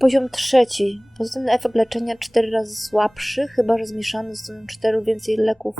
poziom trzeci. Pozytywny efekt leczenia cztery razy słabszy, chyba że zmieszany cztery lub więcej leków.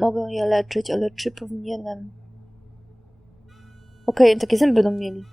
Mogę je leczyć, ale czy powinienem? Okej, takie zęby będą mieli.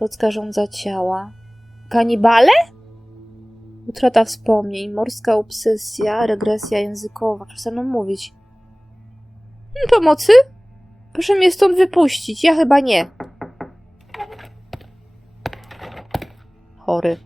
Ludzka żądza ciała. Kanibale? Utrata wspomnień, morska obsesja, regresja językowa. Przestaną mówić. Hmm, Pomocy? Proszę mnie stąd wypuścić. Ja chyba nie. Chory.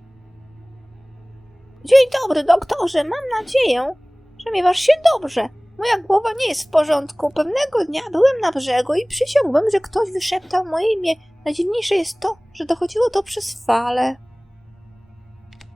Dzień dobry, doktorze. Mam nadzieję, że miewasz się dobrze. Moja głowa nie jest w porządku. Pewnego dnia byłem na brzegu i przysiągłem, że ktoś wyszeptał moje imię. Najdziwniejsze jest to, że dochodziło to przez fale.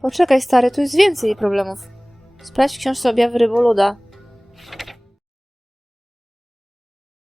Poczekaj, stary, tu jest więcej problemów. Sprawdź w książce objawy ryboluda.